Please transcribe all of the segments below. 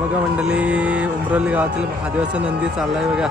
बघा मंडळी उमरवली गावातील महादेवाचा नंदी चाललाय बघा.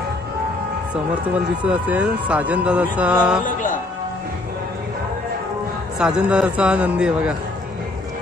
समोर तुम्हाला दिसत असेल साजन दादाचा साजन दादाचा नंदी आहे बघा.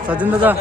साजन दादा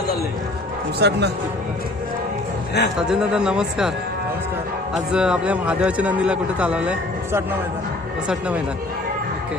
साजन दादा नमस्कार. नमस्कार. आज आपल्या महादेवाच्या नंदीला कुठे चालवलंय? मैदान. वसाटणं महिना ओके.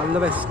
ऑल द बेस्ट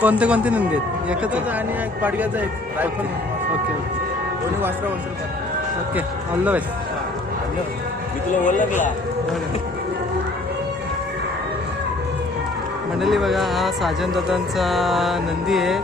कोणते कोणते नंदी आहेत? एकच आहे. आणि एक पाडग्याचा एक. ओके. ओके दोन्ही वासरा वासरा ओके ऑल द बेस्ट मी तुला ओळखला मंडळी बघा हा साजन दादांचा नंदी आहे.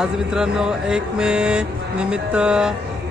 आज मित्रांनो एक मे निमित्त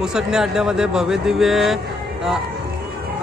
उसटणे अड्ड्यामध्ये भव्य दिव्य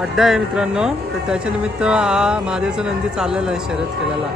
अड्डा आहे मित्रांनो. तर त्याच्या निमित्त हा महादेवचा नंदी चाललेला आहे शर्यत केलेला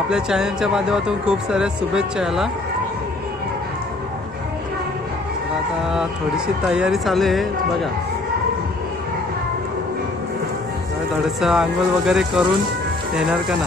आपल्या चॅनलच्या माध्यमातून खूप साऱ्या शुभेच्छा याला. आता थोडीशी तयारी चालू आहे. बघा. थोडंसं आंघोळ वगैरे करून येणार का ना?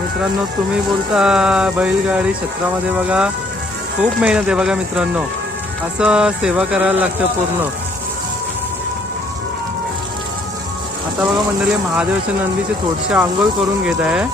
मित्रांनो तुम्ही बोलता बैलगाडी क्षेत्रामध्ये बघा. खूप मेहनत आहे बघा मित्रांनो. असं सेवा करायला लागतं पूर्ण. आता बघा मंडळी महादेवाच्या नंदीची थोडीशी आंघोळ करून घेत आहे.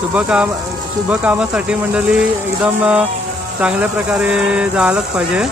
शुभ काम शुभकामासाठी मंडळी एकदम चांगल्या प्रकारे जायलाच पाहिजे.